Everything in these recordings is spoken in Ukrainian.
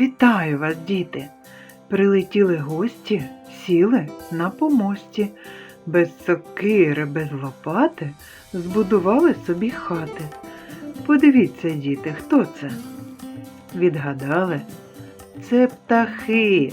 Вітаю вас, діти! Прилетіли гості, сіли на помості. Без сокири, без лопати збудували собі хати. Подивіться, діти, хто це? Відгадали? Це птахи.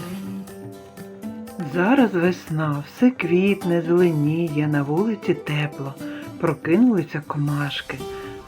Зараз весна, все квітне, зеленіє, на вулиці тепло. Прокинулися комашки.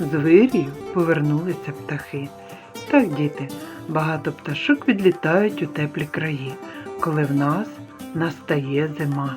З вирію повернулися птахи. Так, діти, багато пташок відлітають у теплі краї, коли в нас настає зима.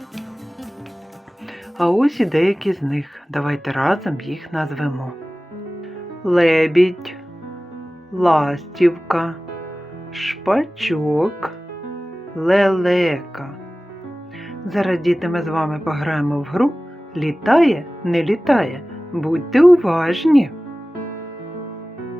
А ось і деякі з них. Давайте разом їх назвемо. Лебідь, ластівка, шпачок, лелека. Зараз діти ми з вами пограємо в гру Літає, не літає. Будьте уважні.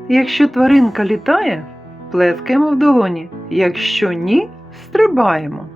Якщо тваринка літає, плескаємо в долоні. Якщо ні, стрибаємо.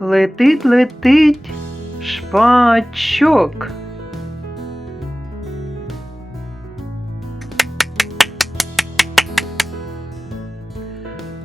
Летить, летить шпачок.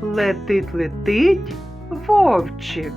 Летить, летить вовчик.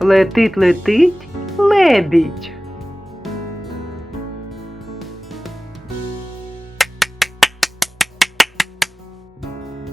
Летить, летить лебідь.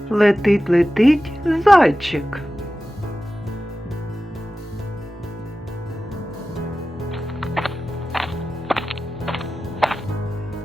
Летить, летить зайчик.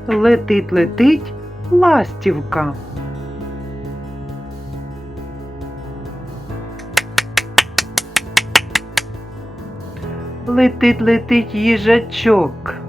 Летить, летить ластівка. Летить, летить їжачок.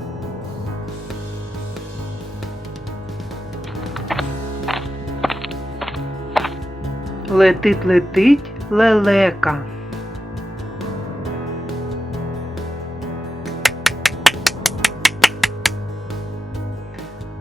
Летить, летить лелека.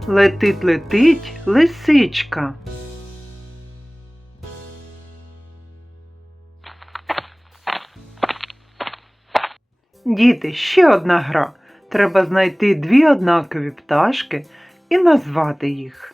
Летить, летить лисичка. Діти, ще одна гра. Треба знайти дві однакові пташки і назвати їх.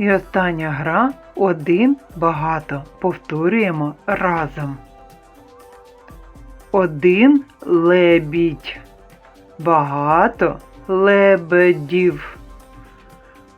І остання гра один багато. Повторюємо разом. Один лебідь. Багато лебедів.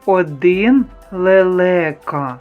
Один лелека.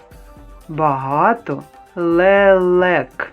Багато лелек.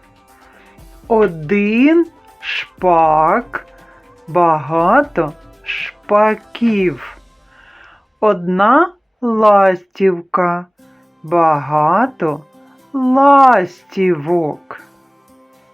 Один шпак. Багато шпаків. Одна ластівка, багато ластівок.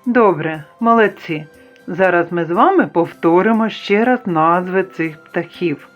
Добре, молодці. Зараз ми з вами повторимо ще раз назви цих птахів.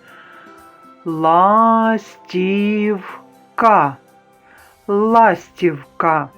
Ластівка, ластівка,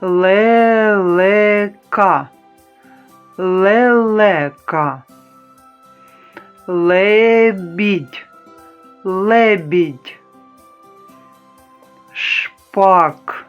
лелека, лелека, лебідь лебідь, шпак,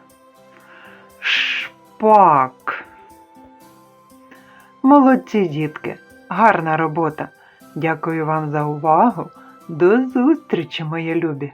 шпак. Молодці дітки, гарна робота. Дякую вам за увагу. До зустрічі, мої любі!